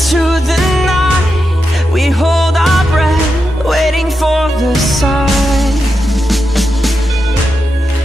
into the night. We hold our breath Waiting for the sign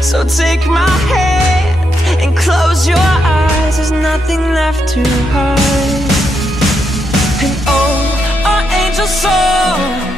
So take my hand And close your eyes. There's nothing left to hide. And oh, our angel soul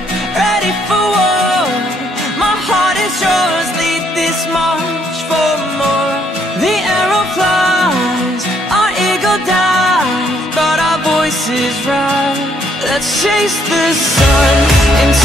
is right. Let's chase the sun.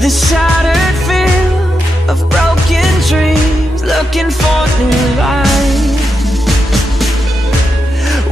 The shattered field of broken dreams Looking for new life.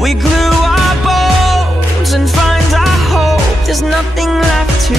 We glue our bones and find our hope. There's nothing left to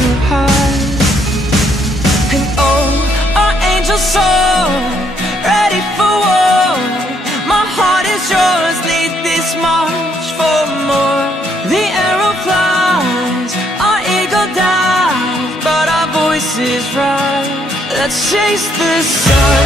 is right. Let's chase the sun.